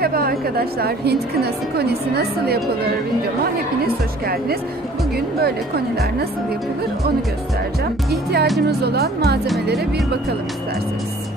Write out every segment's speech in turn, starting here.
Merhaba arkadaşlar, Hint kınası konisi nasıl yapılır videoma hepiniz hoş geldiniz. Bugün böyle koniler nasıl yapılır onu göstereceğim. İhtiyacımız olan malzemelere bir bakalım isterseniz.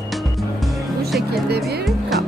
Bu şekilde bir kap.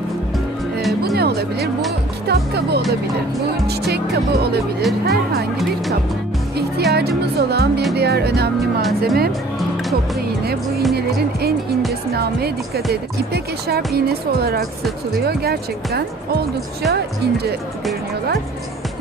Ee, bu ne olabilir? Bu kitap kabı olabilir, bu çiçek kabı olabilir, herhangi bir kap. İhtiyacımız olan bir diğer önemli malzeme toplu iğne. Bu iğnelerin en incesini almaya dikkat edin. İpek eşarp iğnesi olarak satılıyor. Gerçekten oldukça ince görünüyorlar.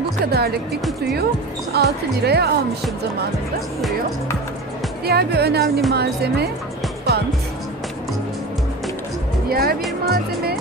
Bu kadarlık bir kutuyu 6 liraya almışım zamanında duruyor. Diğer bir önemli malzeme bant. Diğer bir malzeme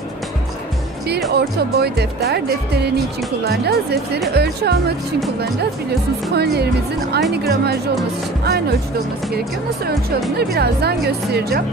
bir orta boy defter. Defteri için kullanacağız? Defteri ölçü almak için kullanacağız. Biliyorsunuz konilerimizin aynı gramajda olması için aynı ölçüde olması gerekiyor. Nasıl ölçü alınır birazdan göstereceğim.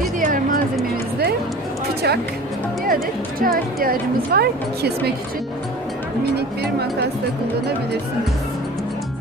Bir diğer malzememiz de bıçak. Bir adet bıçağa ihtiyacımız var kesmek için. Minik bir makas da kullanabilirsiniz.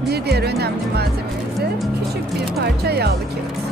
Bir diğer önemli malzememiz de küçük bir parça yağlı kağıt.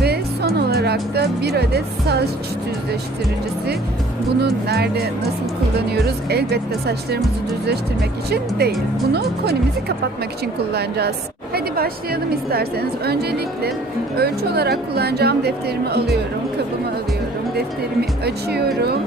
Ve son olarak da bir adet saç düzleştiricisi. Bunu nerede, nasıl kullanıyoruz? Elbette saçlarımızı düzleştirmek için değil. Bunu konimizi kapatmak için kullanacağız. Hadi başlayalım isterseniz. Öncelikle ölçü olarak kullanacağım defterimi alıyorum, kabımı alıyorum. Defterimi açıyorum.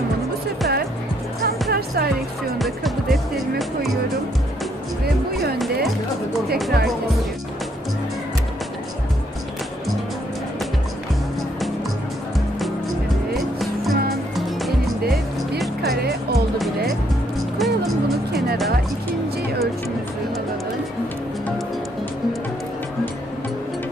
Onu. Bu sefer tam ters direksiyonda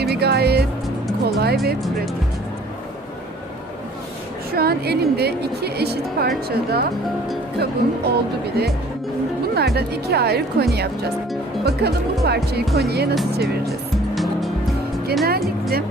gibi gayet kolay ve pratik. Şu an elimde iki eşit parçada kabım oldu bile. Bunlardan iki ayrı koni yapacağız. Bakalım bu parçayı koniye nasıl çevireceğiz? Genellikle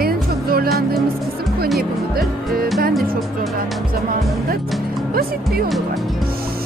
en çok zorlandığımız kısım koni yapımıdır. Ee, ben de çok zorlandım zamanında. Basit bir yolu var.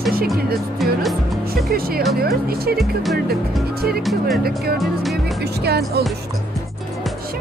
Şu şekilde tutuyoruz. Şu köşeyi alıyoruz. İçeri kıvırdık. İçeri kıvırdık. Gördüğünüz gibi bir üçgen oluştu.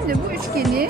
Şimdi bu üçgeni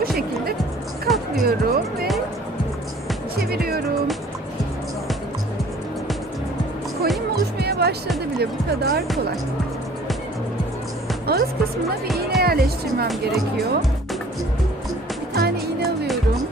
bu şekilde katlıyorum ve çeviriyorum. Kolim oluşmaya başladı bile. Bu kadar kolay. Ağız kısmına bir iğne yerleştirmem gerekiyor. Bir tane iğne alıyorum.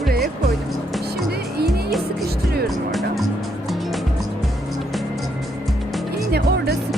Buraya koydum. Şimdi iğneyi sıkıştırıyorum orada. İğne orada sıkışıyor.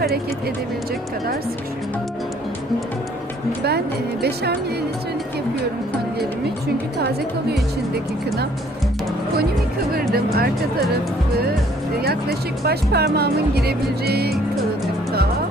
Hareket edebilecek kadar sıkışıyor. Ben e, 5'er mililitrelik yapıyorum konilerimi. Çünkü taze kalıyor içindeki kına. Konimi kıvırdım. Arka tarafı e, yaklaşık baş parmağımın girebileceği kalınlıkta.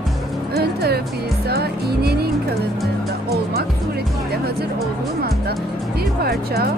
Ön tarafı ise iğnenin kalınlığında olmak suretiyle hazır olduğum anda bir parça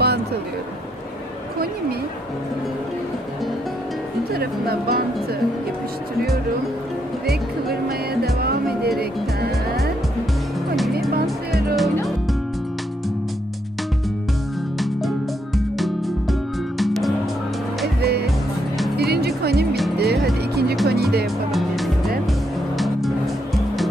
bant alıyorum. Konimi bu tarafına bantı yapıştırıyorum ve kıvırmaya devam ederekten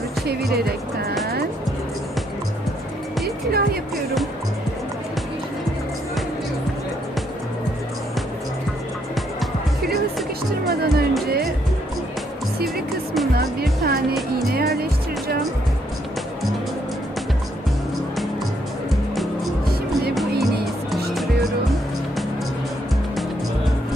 doğru çevirerekten bir külah yapıyorum.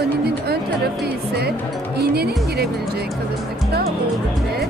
Koninin ön tarafı ise iğnenin girebileceği kalınlıkta oldukça.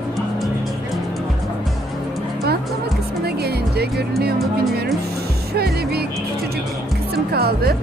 Bantlama kısmına gelince görünüyor mu bilmiyorum. Şöyle bir küçücük kısım kaldı.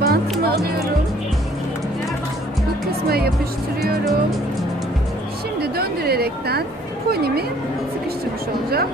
Bantımı alıyorum. Bu kısma yapıştırıyorum. Şimdi döndürerekten konimi sıkıştırmış olacağım.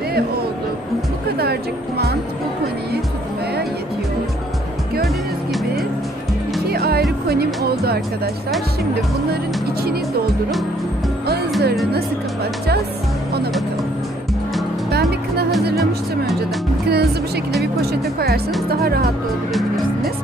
Ve oldu. Bu kadarcık bant bu koniyi oldu arkadaşlar. Şimdi bunların içini doldurup ağızlarını nasıl kapatacağız ona bakalım. Ben bir kına hazırlamıştım önceden. Kınanızı bu şekilde bir poşete koyarsanız daha rahat doldurabilirsiniz.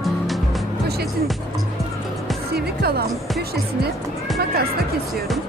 Poşetin sivri kalan köşesini makasla kesiyorum.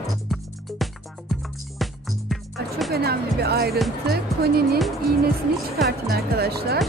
Çok önemli bir ayrıntı. Koninin iğnesini çıkartın arkadaşlar.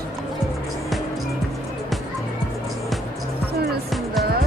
Sonrasında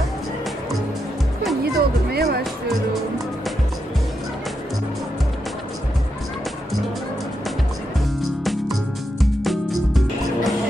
başlıyorum.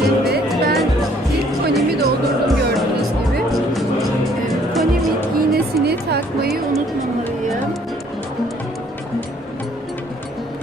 Evet, ben ilk konimi doldurdum gördüğünüz gibi. Ee, Konimin iğnesini takmayı unutmamalıyım.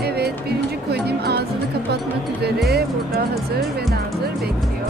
Evet, birinci konim ağzını kapatmak üzere burada hazır ve nazır bekliyor.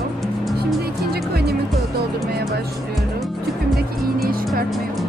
Şimdi ikinci konimi doldurmaya başlıyorum. Tüpümdeki iğneyi çıkartmayı unutmuyorum.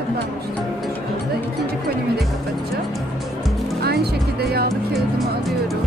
Anda. İkinci konimi de kapatacağım. Aynı şekilde yağlı kağıdımı alıyorum.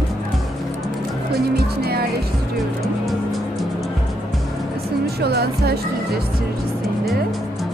Konimi içine yerleştiriyorum. Isınmış olan saç düzleştiricisiyle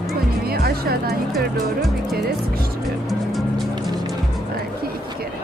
konimi aşağıdan yukarı doğru bir kere sıkıştırıyorum. Belki iki kere.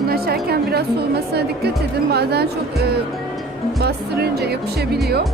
Bunu açarken biraz soğumasına dikkat edin. Bazen çok e, bastırınca yapışabiliyor.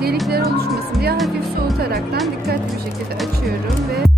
Delikler oluşmasın diye hafif soğutaraktan dikkatli bir şekilde açıyorum ve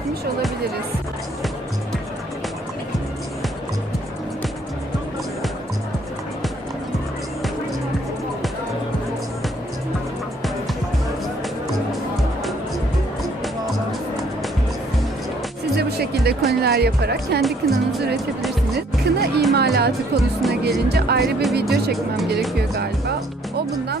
koniler yaparak kendi kınanızı üretebilirsiniz. Kına imalatı konusuna gelince ayrı bir video çekmem gerekiyor galiba. O bundan